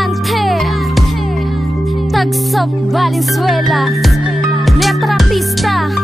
Estudyante Tagsa Valenzuela Letra pista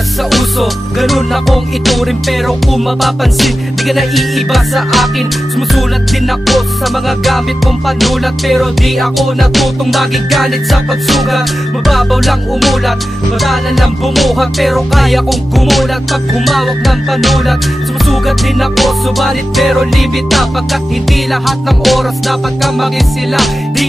mula sa uso? Ganun akong ituring pero kung mapapansin Di ka naiiba sa akin. Sumusulat din ako sa mga gamit kong panulat Pero di ako natutong magiganit sa pagsugat. Mababaw lang umulat, madalan lang bumuhat Pero kaya kong gumulat pag humawak ng panulat. Sumusugat din ako, subalit pero limita Pagkat hindi lahat ng oras dapat ka maging sila Di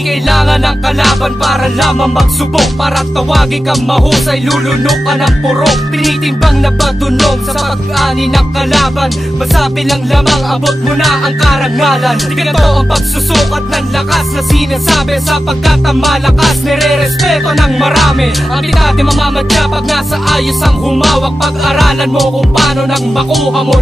kailangan ng kalaban para lamang magsubok. Para tawagin kang mahusay, lulunok ka ng purok Pinitimbang na patunong sa pag-ani ng kalaban. Masabi lang lamang abot mo na ang karangalan. Di ganito ang pagsusukat ng lakas na sinasabi Sapagkat ang malakas. Nire-respeto ng marami. Ang di natin mamamadya pag nasa ayos ang humawak. Pag-aralan mo kung paano nang makuha mo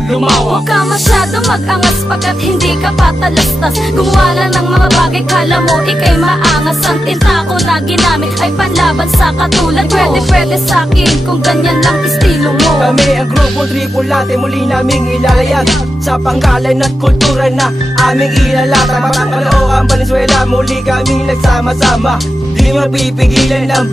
lumawak. Huwag ka masyado mag-angas pagkat hindi ka patalastas. Gumawa ng mga bagay kala mo ikay maangas Ang tinta ko na ginamit ay panlaban sa katulad Pwede pwede sa akin kung ganyan lang estilo mo. Kami ang grupo Tripulate muli naming ilalaya Sa panggalan at kultura na aming ilalata. Batang ang Valenzuela muli kaming nagsama-sama. Di mapipigilan ang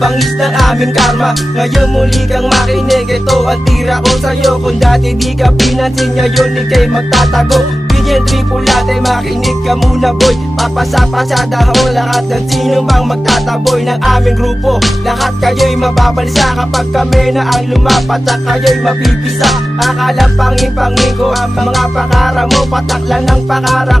bangis ng aming karma. Ngayon muli kang makinig Ito ang tira ko sa'yo. Kung dati di ka pinansin Ngayon ikay magtatago Bigyan tripulate makinig. Ka muna boy. Papasa-pasa dahon lahat ng sino mang magtataboy ng aming grupo. Lahat kayo'y mababalisa kapag kami na ang lumapat At kayo'y mapipisa Akala pangin-pangin ko ang mga pakara mo. Patak lang ng pakara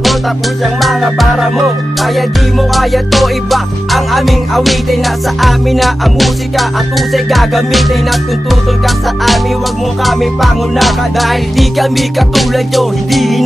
ko tapos ang mga para mo. Kaya di mo kaya to iba. Ang aming awitin Nasa amin na ang musika. At usay gagamitin At kung tutol ka sa amin Huwag mo kami pangunakan. Dahil di kami katulad nyo Hindi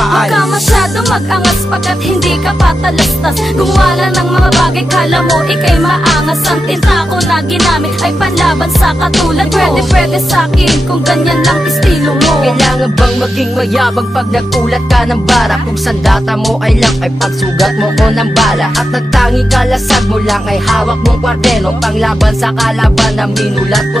Huwag hinahangaan ka masyado mag-angas pagkat hindi ka patalastas. Gumawa lang ng mga bagay kala mo ikay maangas. Ang tinta ko na ginamit ay panlaban sa katulad Pwede pwede sa akin kung ganyan lang estilo mo. Kailangan bang maging mayabang pag nagulat ka ng bara? Kung sandata mo ay lang ay pagsugat mo ko ng bala. At nagtangi kalasag mo lang ay hawak mong kwarteno. Panglaban sa kalaban na minulat ko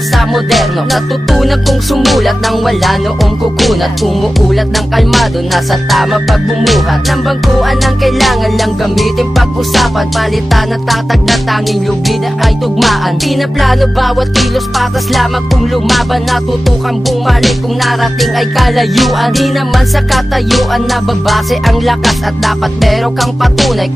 sa moderno. Natutunan kong sumulat nang wala noong kukunat. Umuulat ng kalmado nasa tama pag bumuhat. Ng bangkuan ang kailangan lang gamitin. Pag-usapan Palitan at tatag na tanging lubid ay tugmaan. Pinaplano bawat kilos patas lamang kung lumaban. Natutukang bumalik kung narating ay kalayuan. Di naman sa katayuan na babase ang lakas. At dapat meron kang patunay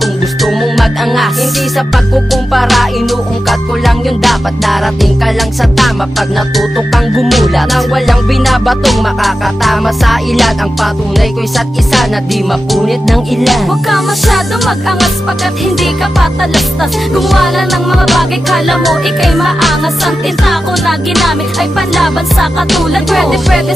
kung gusto mong mag-angas. Hindi sa pagkukumpara inuungkat ko lang yung dapat Darating ka lang sa tama pag natutok kang gumulat. Na walang binabatong makakatama sa ilan. Ang patunay ko isa't isa na di mapunit ng ilan. Huwag ka masyado mag-angas pagkat hindi ka patalastas. Gumawa lang ng mga bagay kala mo ikay maangas. Ang tinta ko na ginamit ay panlaban sa katulad Pwede pwede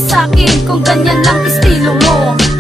sa akin kung ganyan lang estilo mo